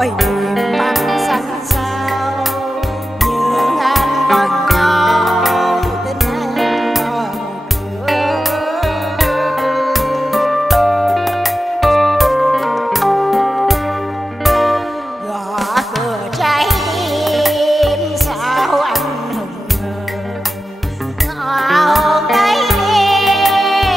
I know.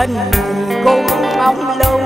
thân cũng mong lâu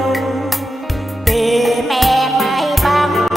tìm mẹ mai băng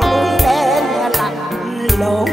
mũi lên lạnh lộn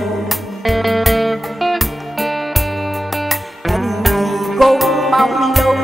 thân cũng mong lâu